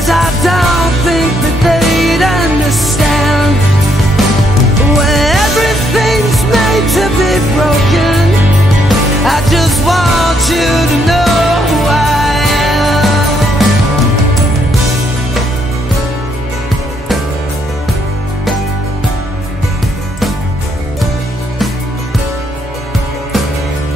Cause I don't think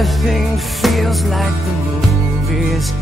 everything feels like the movies.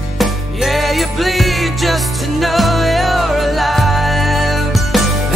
Yeah, you bleed just to know you're alive.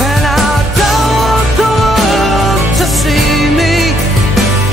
And I don't want the world to see me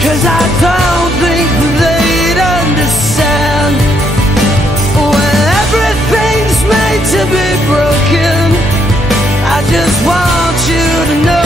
Cause I don't think they'd understand. When everything's made to be broken I just want you to know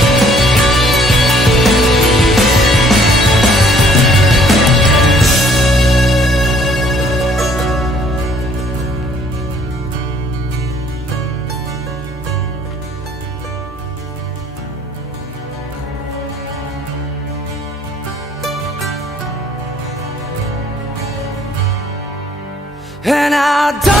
And I don't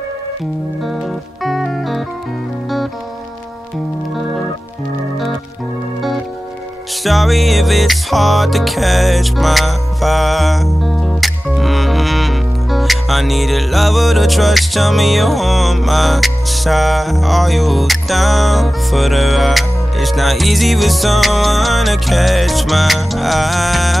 Sorry if it's hard to catch my vibe. Mm-mm. I need a lover to trust, tell me you're on my side. Are you down for the ride? It's not easy for someone to catch my eye.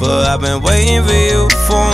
But I've been waiting for you for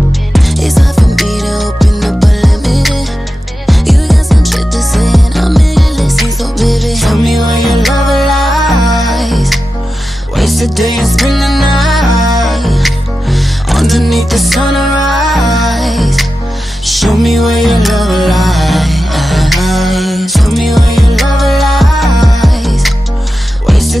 If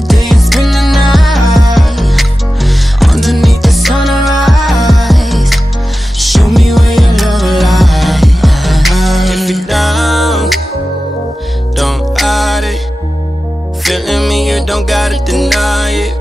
it down Don't hide it Feeling me you don't gotta deny it.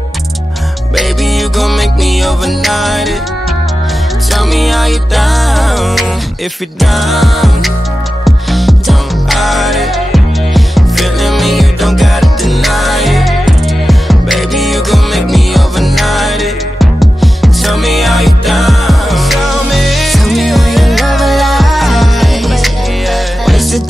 Baby, you gon' make me overnight it. Tell me how you're down. If you're down,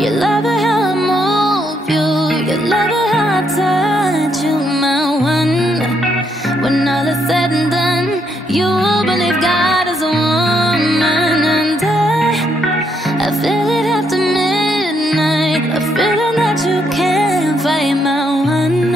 You love it how I move you, you love it how I touch you, my one. When all is said and done, you believe God is a woman, and I, I feel it after midnight, a feeling that you can't fight, my one.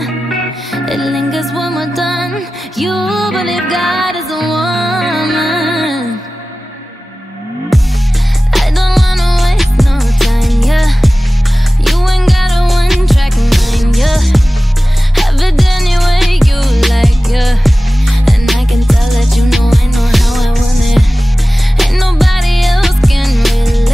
It lingers when we're done, you.